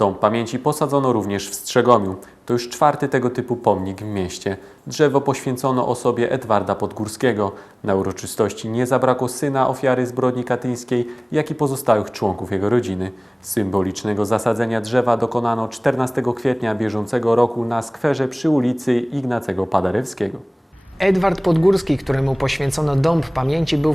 Dom Pamięci posadzono również w Strzegomiu. To już czwarty tego typu pomnik w mieście. Drzewo poświęcono osobie Edwarda Podgórskiego. Na uroczystości nie zabrakło syna ofiary zbrodni katyńskiej, jak i pozostałych członków jego rodziny. Symbolicznego zasadzenia drzewa dokonano 14 kwietnia bieżącego roku na skwerze przy ulicy Ignacego Paderewskiego. Edward Podgórski, któremu poświęcono dąb pamięci, był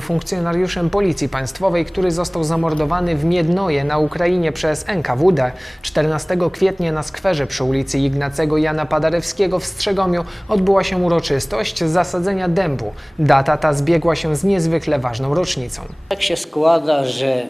funkcjonariuszem Policji Państwowej, który został zamordowany w Miednoje na Ukrainie przez NKWD. 14 kwietnia na skwerze przy ulicy Ignacego Jana Paderewskiego w Strzegomiu odbyła się uroczystość zasadzenia dębu. Data ta zbiegła się z niezwykle ważną rocznicą. Tak się składa, że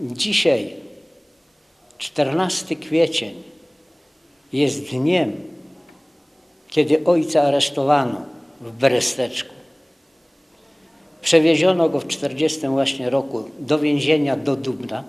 dzisiaj, 14 kwiecień, jest dniem, kiedy ojca aresztowano w Beresteczku. Przewieziono go w 40 właśnie roku do więzienia do Dubna,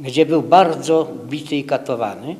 gdzie był bardzo bity i katowany.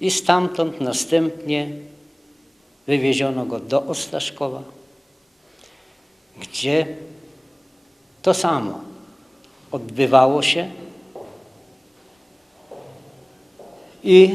I stamtąd następnie wywieziono go do Ostaszkowa, gdzie to samo odbywało się i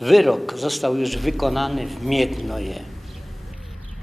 wyrok został już wykonany w Miednoje.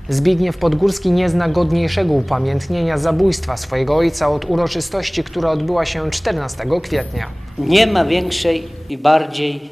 Zbigniew Podgórski nie zna godniejszego upamiętnienia zabójstwa swojego ojca od uroczystości, która odbyła się 14 kwietnia. Nie ma większej i bardziej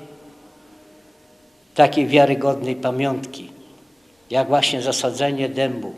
takiej wiarygodnej pamiątki, jak właśnie zasadzenie dębu.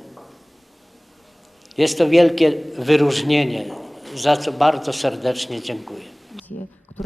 Jest to wielkie wyróżnienie, za co bardzo serdecznie dziękuję.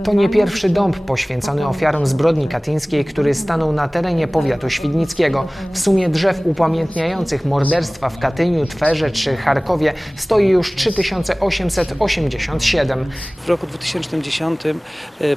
To nie pierwszy dąb poświęcony ofiarom zbrodni katyńskiej, który stanął na terenie powiatu świdnickiego. W sumie drzew upamiętniających morderstwa w Katyniu, Twerze czy Charkowie stoi już 3887. W roku 2010 e,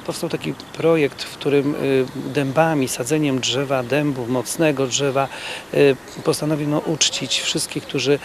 powstał taki projekt, w którym e, dębami, sadzeniem drzewa, dębu, mocnego drzewa e, postanowiono uczcić wszystkich, którzy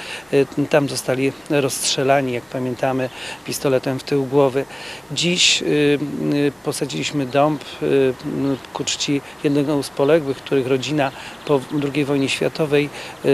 tam zostali rozstrzelani, jak pamiętamy, pistoletem w tył głowy. Dziś posadziliśmy dąb e, ku czci jednego z poległych, których rodzina po II wojnie światowej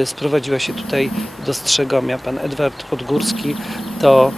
sprowadziła się tutaj do Strzegomia. Pan Edward Podgórski to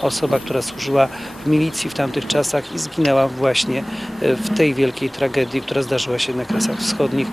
osoba, która służyła w milicji w tamtych czasach i zginęła właśnie w tej wielkiej tragedii, która zdarzyła się na Kresach Wschodnich,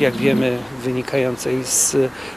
jak wiemy, wynikającej z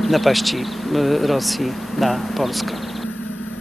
napaści Rosji na Polskę.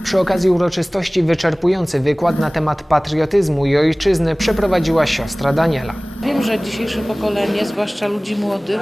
Przy okazji uroczystości wyczerpujący wykład na temat patriotyzmu i ojczyzny przeprowadziła siostra Daniela. Wiem, że dzisiejsze pokolenie, zwłaszcza ludzi młodych,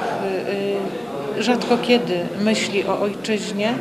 y, y, rzadko kiedy myśli o ojczyźnie,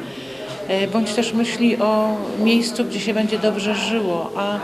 y, bądź też myśli o miejscu, gdzie się będzie dobrze żyło, a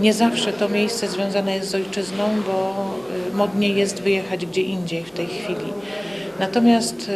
nie zawsze to miejsce związane jest z ojczyzną, bo modniej jest wyjechać gdzie indziej w tej chwili. Natomiast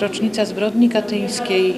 rocznica zbrodni katyńskiej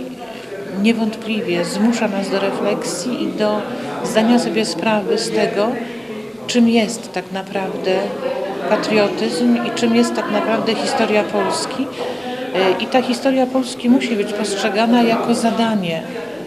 niewątpliwie zmusza nas do refleksji i do zdania sobie sprawy z tego, czym jest tak naprawdę patriotyzm i czym jest tak naprawdę historia Polski. E, I ta historia Polski musi być postrzegana jako zadanie.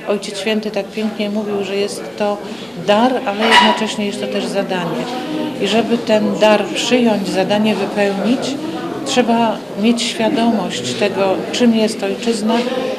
Ojciec Święty tak pięknie mówił, że jest to dar, ale jednocześnie jest to też zadanie. I żeby ten dar przyjąć, zadanie wypełnić, trzeba mieć świadomość tego, czym jest ojczyzna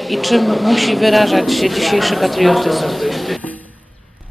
i czym musi wyrażać się dzisiejszy patriotyzm.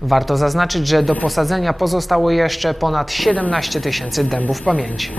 Warto zaznaczyć, że do posadzenia pozostało jeszcze ponad 17 tysięcy dębów pamięci.